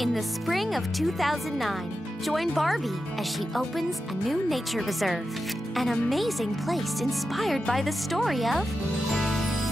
In the spring of 2009, join Barbie as she opens a new nature reserve. An amazing place inspired by the story of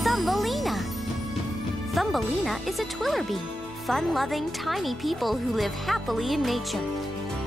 Thumbelina. Thumbelina is a Twillerbee, fun-loving tiny people who live happily in nature.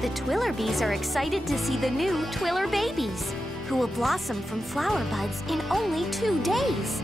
The Twillerbees are excited to see the new Twiller babies, who will blossom from flower buds in only two days.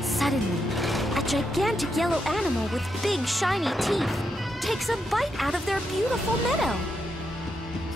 Suddenly, a gigantic yellow animal with big shiny teeth takes a bite out of their beautiful meadow.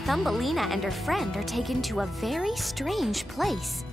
Thumbelina and her friend are taken to a very strange place.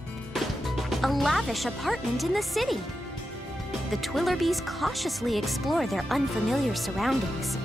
A lavish apartment in the city. The Twillerbees cautiously explore their unfamiliar surroundings,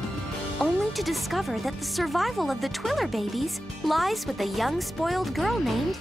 only to discover that the survival of the Twiller babies lies with a young spoiled girl named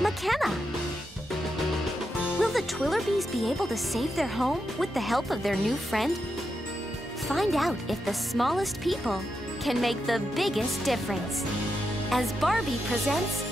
Makena. Will the Twillerbees be able to save their home with the help of their new friend? Find out if the smallest people can make the biggest difference. As Barbie presents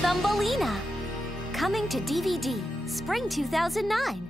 Thumbelina, coming to DVD, spring 2009.